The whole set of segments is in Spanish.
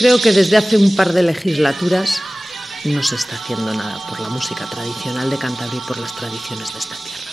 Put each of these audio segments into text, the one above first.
Creo que desde hace un par de legislaturas no se está haciendo nada por la música tradicional de Cantabria y por las tradiciones de esta tierra.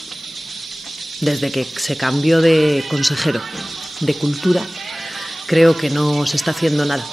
Desde que se cambió de consejero de cultura, creo que no se está haciendo nada.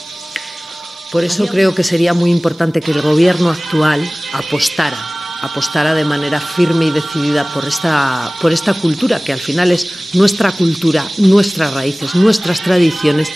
Por eso creo que sería muy importante que el gobierno actual apostara, apostara de manera firme y decidida por esta, por esta cultura, que al final es nuestra cultura, nuestras raíces, nuestras tradiciones.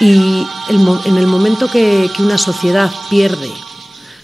Y en el momento que, que una sociedad pierde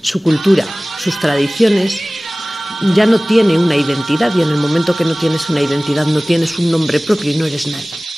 su cultura, sus tradiciones, ya no tiene una identidad y en el momento que no tienes una identidad no tienes un nombre propio y no eres nadie.